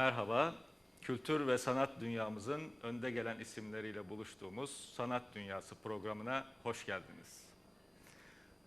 Merhaba, kültür ve sanat dünyamızın önde gelen isimleriyle buluştuğumuz Sanat Dünyası programına hoş geldiniz.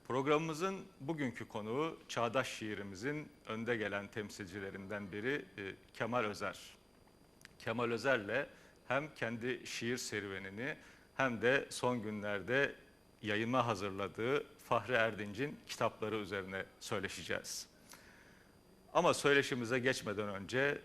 Programımızın bugünkü konuğu çağdaş şiirimizin önde gelen temsilcilerinden biri e, Kemal Özer. Kemal Özer'le hem kendi şiir serüvenini hem de son günlerde yayına hazırladığı Fahri Erdinç'in kitapları üzerine söyleşeceğiz. Ama söyleşimize geçmeden önce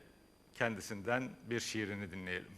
kendisinden bir şiirini dinleyelim.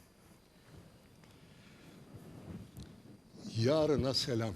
Yarına selam.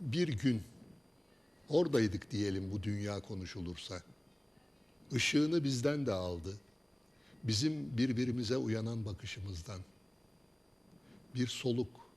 Bir gün oradaydık diyelim bu dünya konuşulursa. Işığını bizden de aldı. Bizim birbirimize uyanan bakışımızdan. Bir soluk.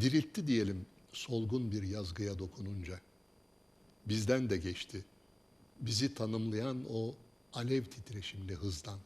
Diriltti diyelim solgun bir yazgıya dokununca. Bizden de geçti. Bizi tanımlayan o alev titreşimli hızdan.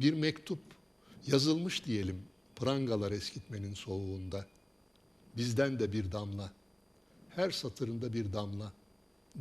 Bir mektup yazılmış diyelim prangalar eskitmenin soğuğunda. Bizden de bir damla, her satırında bir damla,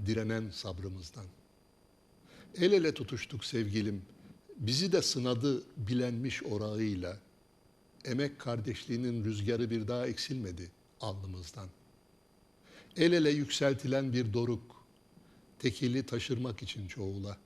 direnen sabrımızdan. El ele tutuştuk sevgilim, bizi de sınadı bilenmiş orağıyla. Emek kardeşliğinin rüzgarı bir daha eksilmedi alnımızdan. El ele yükseltilen bir doruk, tekili taşırmak için çoğula.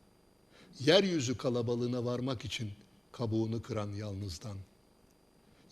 Yeryüzü kalabalığına varmak için kabuğunu kıran yalnızdan.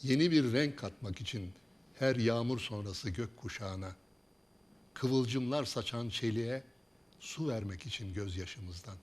Yeni bir renk katmak için her yağmur sonrası gök kuşağına. Kıvılcımlar saçan çeliğe su vermek için gözyaşımızdan.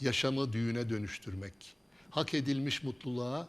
Yaşamı düğüne dönüştürmek, hak edilmiş mutluluğa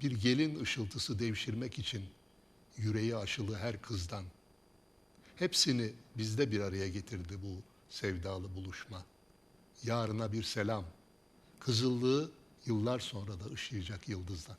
bir gelin ışıltısı devşirmek için yüreği aşılı her kızdan. Hepsini bizde bir araya getirdi bu sevdalı buluşma. Yarına bir selam. Kızıllığı yıllar sonra da ışıyacak yıldızdan.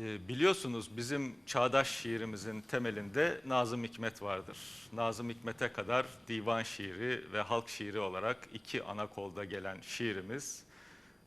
Ee, Biliyorsunuz bizim çağdaş şiirimizin temelinde Nazım Hikmet vardır. Nazım Hikmet'e kadar divan şiiri ve halk şiiri olarak iki ana kolda gelen şiirimiz.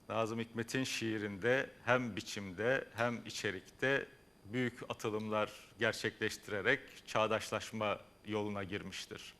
Nazım Hikmet'in şiirinde hem biçimde hem içerikte büyük atılımlar gerçekleştirerek çağdaşlaşma yoluna girmiştir.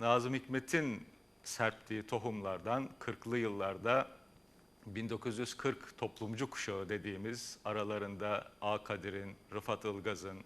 Nazım Hikmet'in serptiği tohumlardan 40'lı yıllarda 1940 toplumcu kuşağı dediğimiz aralarında A. Kadir'in, Rıfat Ilgaz'ın,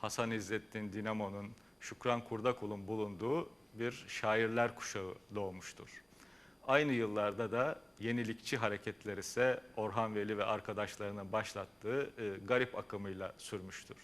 Hasan İzzettin Dinamo'nun, Şükran Kurdakul'un bulunduğu bir şairler kuşağı doğmuştur. Aynı yıllarda da yenilikçi hareketler ise Orhan Veli ve arkadaşlarının başlattığı e, garip akımıyla sürmüştür.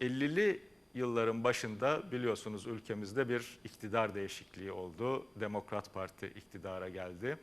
50'li yılların başında biliyorsunuz ülkemizde bir iktidar değişikliği oldu. Demokrat Parti iktidara geldi.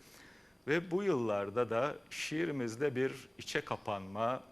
Ve bu yıllarda da şiirimizde bir içe kapanma,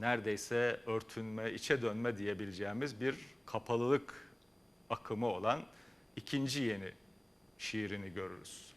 neredeyse örtünme, içe dönme diyebileceğimiz bir kapalılık akımı olan ikinci yeni şiirini görürüz.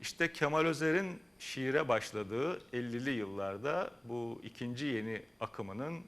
İşte Kemal Özer'in şiire başladığı 50'li yıllarda bu ikinci yeni akımının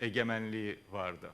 egemenliği vardı.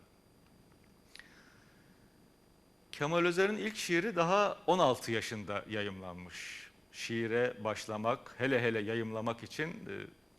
Kemal Özer'in ilk şiiri daha 16 yaşında yayımlanmış. Şiire başlamak, hele hele yayımlamak için e,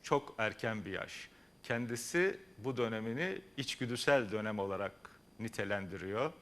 çok erken bir yaş. Kendisi bu dönemini içgüdüsel dönem olarak nitelendiriyor.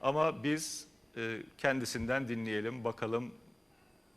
Ama biz e, kendisinden dinleyelim bakalım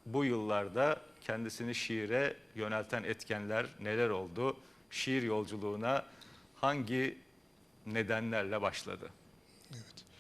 bu yıllarda kendisini şiire yönelten etkenler neler oldu? Şiir yolculuğuna hangi nedenlerle başladı? Evet.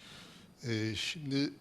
Ee, şimdi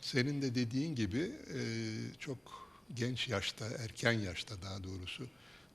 senin de dediğin gibi e, çok genç yaşta, erken yaşta daha doğrusu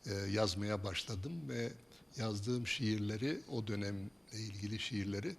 e, yazmaya başladım ve yazdığım şiirleri, o dönemle ilgili şiirleri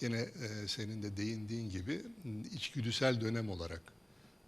gene e, senin de değindiğin gibi içgüdüsel dönem olarak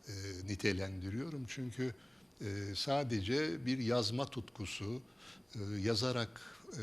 e, nitelendiriyorum. Çünkü e, sadece bir yazma tutkusu, e, yazarak e,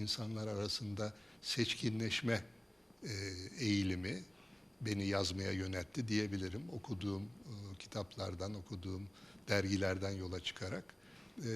insanlar arasında seçkinleşme e, eğilimi beni yazmaya yöneltti diyebilirim. Okuduğum e, kitaplardan, okuduğum dergilerden yola çıkarak. E,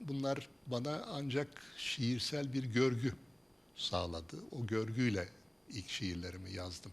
bunlar bana ancak şiirsel bir görgü sağladı. O görgüyle ilk şiirlerimi yazdım.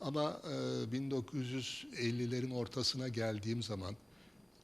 Ama e, 1950'lerin ortasına geldiğim zaman,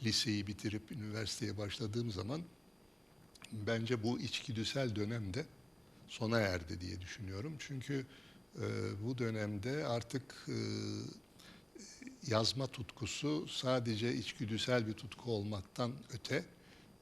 liseyi bitirip üniversiteye başladığım zaman bence bu içgüdüsel dönemde sona erdi diye düşünüyorum. Çünkü e, bu dönemde artık e, yazma tutkusu sadece içgüdüsel bir tutku olmaktan öte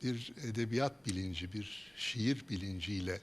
bir edebiyat bilinci, bir şiir bilinciyle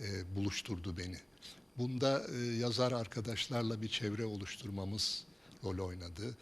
e, buluşturdu beni. Bunda e, yazar arkadaşlarla bir çevre oluşturmamız rol oynadı.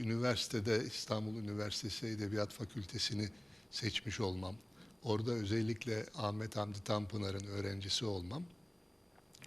Üniversitede İstanbul Üniversitesi Edebiyat Fakültesini seçmiş olmam, orada özellikle Ahmet Hamdi Tanpınar'ın öğrencisi olmam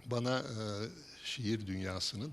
bana e, şiir dünyasının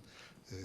e,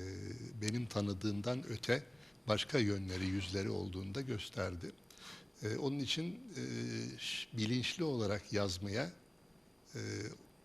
benim tanıdığımdan öte başka yönleri, yüzleri olduğunu da gösterdi. E, onun için e, bilinçli olarak yazmaya e,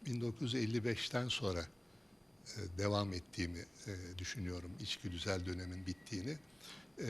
1955'ten sonra e, devam ettiğimi e, düşünüyorum. İçgüdüsel dönemin bittiğini. E,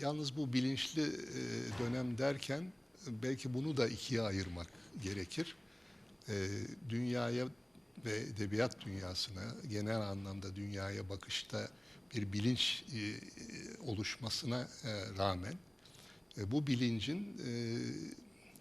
yalnız bu bilinçli e, dönem derken e, belki bunu da ikiye ayırmak gerekir. E, dünyaya ve edebiyat dünyasına genel anlamda dünyaya bakışta bir bilinç e, oluşmasına e, rağmen e, bu bilincin e,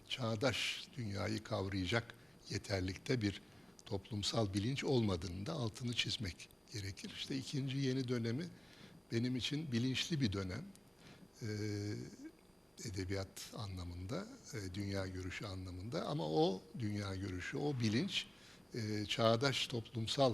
çağdaş dünyayı kavrayacak yeterlikte bir toplumsal bilinç olmadığını da altını çizmek gerekir. İşte ikinci yeni dönemi benim için bilinçli bir dönem. E, edebiyat anlamında, e, dünya görüşü anlamında ama o dünya görüşü, o bilinç e, çağdaş toplumsal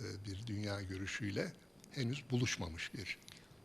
e, bir dünya görüşüyle henüz buluşmamış bir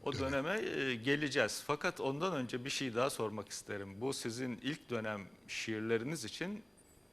O dönem. döneme e, geleceğiz. Fakat ondan önce bir şey daha sormak isterim. Bu sizin ilk dönem şiirleriniz için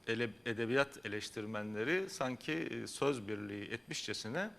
ele- edebiyat eleştirmenleri sanki e, söz birliği etmişçesine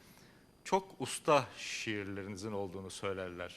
çok usta şiirlerinizin olduğunu söylerler.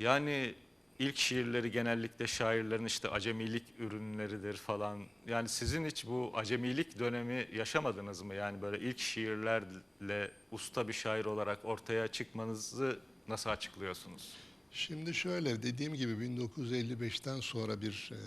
Yani ilk şiirleri genellikle şairlerin işte acemilik ürünleridir falan. Yani sizin hiç bu acemilik dönemi yaşamadınız mı? Yani böyle ilk şiirlerle usta bir şair olarak ortaya çıkmanızı nasıl açıklıyorsunuz? Şimdi şöyle dediğim gibi 1955'ten sonra bir e,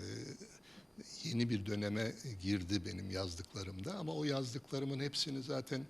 yeni bir döneme girdi benim yazdıklarımda ama o yazdıklarımın hepsini zaten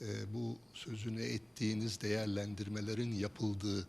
e, bu sözünü ettiğiniz değerlendirmelerin yapıldığı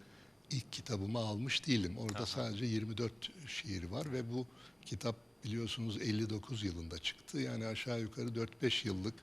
ilk kitabıma almış değilim. Orada Aha. sadece 24 şiir var ve bu kitap biliyorsunuz 59 yılında çıktı. Yani aşağı yukarı 4-5 yıllık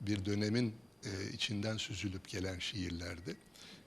bir dönemin e, içinden süzülüp gelen şiirlerdi.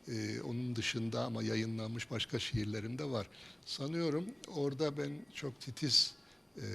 Ee, onun dışında ama yayınlanmış başka şiirlerim de var. Sanıyorum orada ben çok titiz e,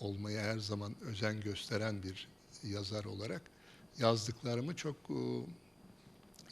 olmaya her zaman özen gösteren bir yazar olarak yazdıklarımı çok e,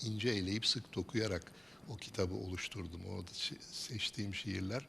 ince eleyip sık dokuyarak o kitabı oluşturdum. Orada seçtiğim şiirler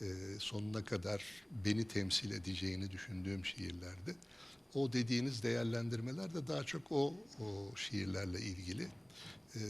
e, sonuna kadar beni temsil edeceğini düşündüğüm şiirlerdi. O dediğiniz değerlendirmeler de daha çok o, o şiirlerle ilgili. Ee,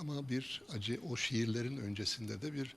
ama bir ace, o şiirlerin öncesinde de bir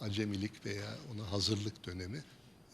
acemilik veya ona hazırlık dönemi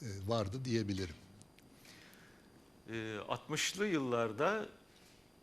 e, vardı diyebilirim. Ee, 60'lı yıllarda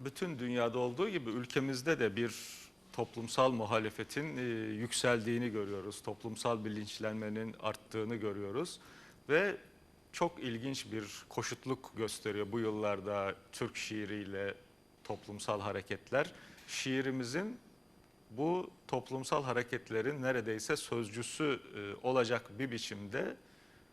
bütün dünyada olduğu gibi ülkemizde de bir toplumsal muhalefetin e, yükseldiğini görüyoruz. Toplumsal bilinçlenmenin arttığını görüyoruz ve çok ilginç bir koşutluk gösteriyor bu yıllarda Türk şiiriyle toplumsal hareketler. Şiirimizin bu toplumsal hareketlerin neredeyse sözcüsü e, olacak bir biçimde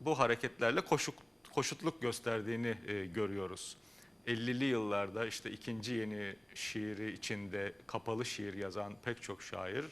bu hareketlerle koşuk, koşutluk gösterdiğini e, görüyoruz. 50'li yıllarda işte ikinci yeni şiiri içinde kapalı şiir yazan pek çok şair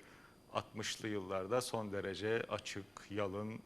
60'lı yıllarda son derece açık, yalın,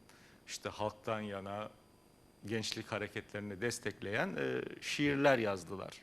işte halktan yana gençlik hareketlerini destekleyen e, şiirler yazdılar.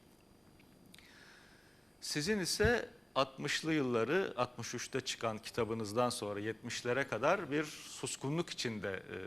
Sizin ise 60'lı yılları 63'te çıkan kitabınızdan sonra 70'lere kadar bir suskunluk içinde e,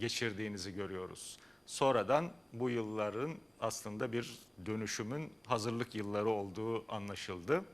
geçirdiğinizi görüyoruz. Sonradan bu yılların aslında bir dönüşümün hazırlık yılları olduğu anlaşıldı.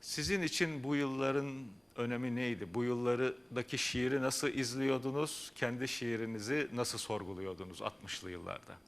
Sizin için bu yılların önemi neydi? Bu yıllardaki şiiri nasıl izliyordunuz? Kendi şiirinizi nasıl sorguluyordunuz 60'lı yıllarda?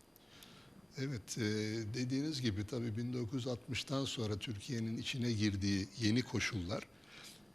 Evet, e, dediğiniz gibi tabii 1960'tan sonra Türkiye'nin içine girdiği yeni koşullar,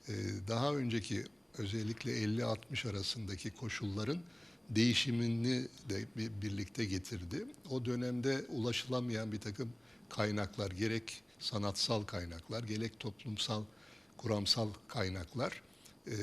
e, daha önceki özellikle 50-60 arasındaki koşulların değişimini de bir- birlikte getirdi. O dönemde ulaşılamayan bir takım kaynaklar, gerek sanatsal kaynaklar, gerek toplumsal, kuramsal kaynaklar e,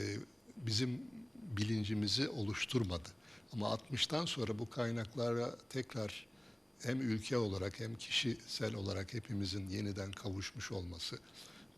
bizim bilincimizi oluşturmadı. Ama 60'tan sonra bu kaynaklara tekrar hem ülke olarak hem kişisel olarak hepimizin yeniden kavuşmuş olması,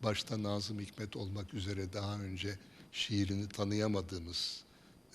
başta Nazım Hikmet olmak üzere daha önce şiirini tanıyamadığımız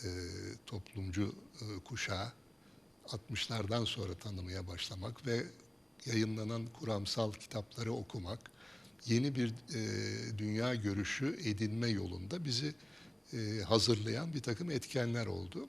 e, toplumcu e, kuşağı 60'lardan sonra tanımaya başlamak ve yayınlanan kuramsal kitapları okumak, yeni bir e, dünya görüşü edinme yolunda bizi e, hazırlayan bir takım etkenler oldu.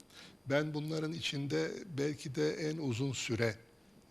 Ben bunların içinde belki de en uzun süre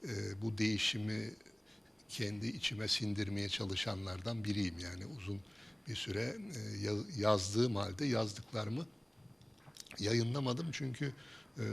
e, bu değişimi kendi içime sindirmeye çalışanlardan biriyim. Yani uzun bir süre e, ya- yazdığım halde yazdıklarımı yayınlamadım çünkü e,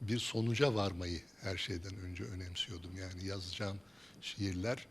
bir sonuca varmayı her şeyden önce önemsiyordum. Yani yazacağım şiirler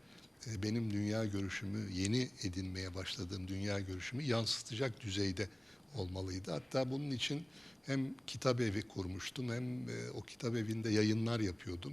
e, benim dünya görüşümü yeni edinmeye başladığım dünya görüşümü yansıtacak düzeyde olmalıydı. Hatta bunun için hem kitap evi kurmuştum hem e, o kitap evinde yayınlar yapıyordum.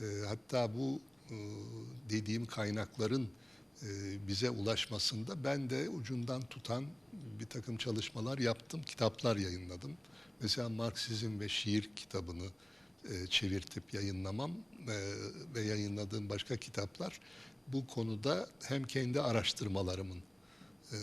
E, hatta bu e, dediğim kaynakların bize ulaşmasında ben de ucundan tutan bir takım çalışmalar yaptım, kitaplar yayınladım. Mesela Marksizm ve Şiir kitabını e, çevirtip yayınlamam e, ve yayınladığım başka kitaplar bu konuda hem kendi araştırmalarımın e,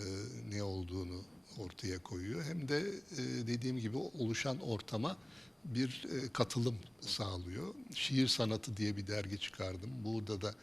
ne olduğunu ortaya koyuyor hem de e, dediğim gibi oluşan ortama bir e, katılım sağlıyor. Şiir Sanatı diye bir dergi çıkardım. Burada da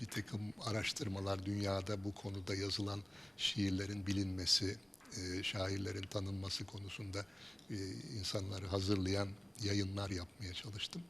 bir takım araştırmalar dünyada bu konuda yazılan şiirlerin bilinmesi, e, şairlerin tanınması konusunda e, insanları hazırlayan yayınlar yapmaya çalıştım.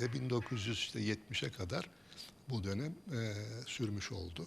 Ve 1970'e kadar bu dönem e, sürmüş oldu.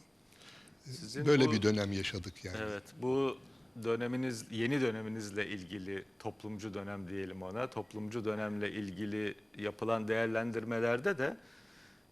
Sizin Böyle bu- bir dönem yaşadık yani. Evet, bu döneminiz, yeni döneminizle ilgili toplumcu dönem diyelim ona. Toplumcu dönemle ilgili yapılan değerlendirmelerde de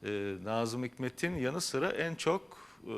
e, Nazım Hikmet'in yanı sıra en çok e,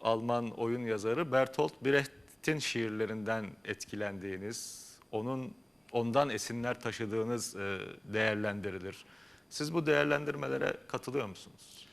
Alman oyun yazarı Bertolt Brecht'in şiirlerinden etkilendiğiniz, onun ondan esinler taşıdığınız e, değerlendirilir. Siz bu değerlendirmelere katılıyor musunuz?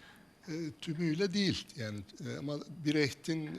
E, tümüyle değil yani ama Brecht'in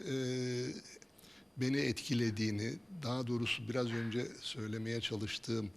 beni etkilediğini, daha doğrusu biraz önce söylemeye çalıştığım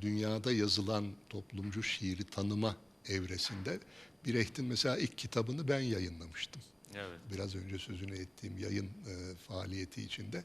dünyada yazılan toplumcu şiiri tanıma evresinde Brecht'in mesela ilk kitabını ben yayınlamıştım. Evet. Biraz önce sözünü ettiğim yayın e, faaliyeti içinde.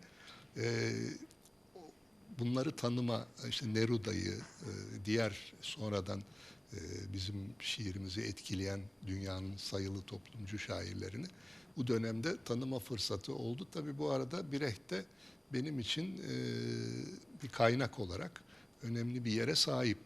E, bunları tanıma, işte Neruda'yı, e, diğer sonradan e, bizim şiirimizi etkileyen dünyanın sayılı toplumcu şairlerini bu dönemde tanıma fırsatı oldu. Tabii bu arada Brecht de benim için e, bir kaynak olarak önemli bir yere sahip.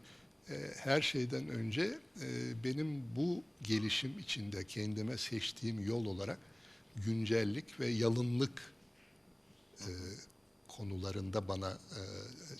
E, Her şeyden önce e, benim bu gelişim içinde kendime seçtiğim yol olarak güncellik ve yalınlık e, konularında bana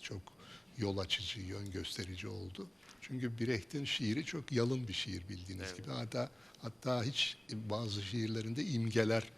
çok yol açıcı, yön gösterici oldu. Çünkü Brecht'in şiiri çok yalın bir şiir bildiğiniz Evet. gibi. Hatta hatta hiç bazı şiirlerinde imgeler,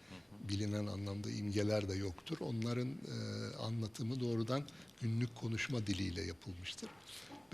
bilinen anlamda imgeler de yoktur. Onların e, anlatımı doğrudan günlük konuşma diliyle yapılmıştır.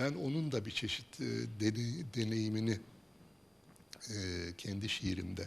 Ben onun da bir çeşit e, dene- deneyimini e, kendi şiirimde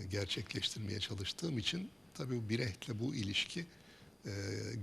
e, gerçekleştirmeye çalıştığım için tabii bu Brecht'le bu ilişki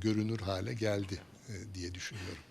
görünür hale geldi diye düşünüyorum.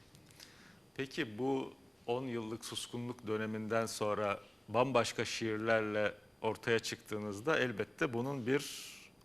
Peki bu 10 yıllık suskunluk döneminden sonra bambaşka şiirlerle ortaya çıktığınızda elbette bunun bir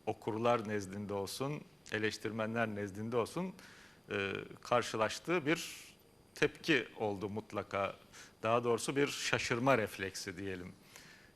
okurlar nezdinde olsun, eleştirmenler nezdinde olsun karşılaştığı bir tepki oldu mutlaka. Daha doğrusu bir şaşırma refleksi diyelim.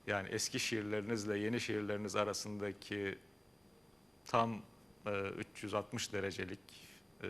Yani eski şiirlerinizle yeni şiirleriniz arasındaki tam e, 360 derecelik e,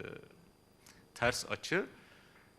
ters açı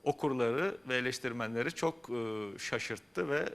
okurları ve eleştirmenleri çok e, şaşırttı ve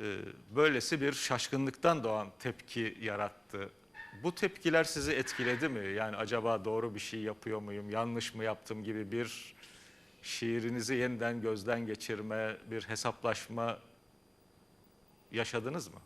e, böylesi bir şaşkınlıktan doğan tepki yarattı. Bu tepkiler sizi etkiledi mi? Yani acaba doğru bir şey yapıyor muyum, yanlış mı yaptım gibi bir şiirinizi yeniden gözden geçirme, bir hesaplaşma yaşadınız mı?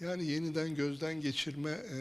Yani yeniden gözden geçirme e,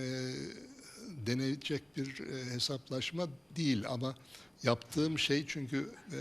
denecek bir e, hesaplaşma değil ama yaptığım şey çünkü e,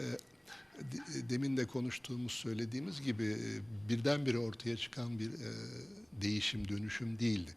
de- demin de konuştuğumuz söylediğimiz gibi e, birdenbire ortaya çıkan bir e, değişim dönüşüm değildi.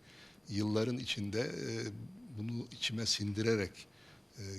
Yılların içinde e, bunu içime sindirerek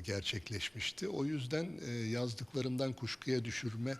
gerçekleşmişti. O yüzden e, yazdıklarımdan kuşkuya düşürme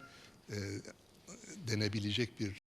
e, denebilecek bir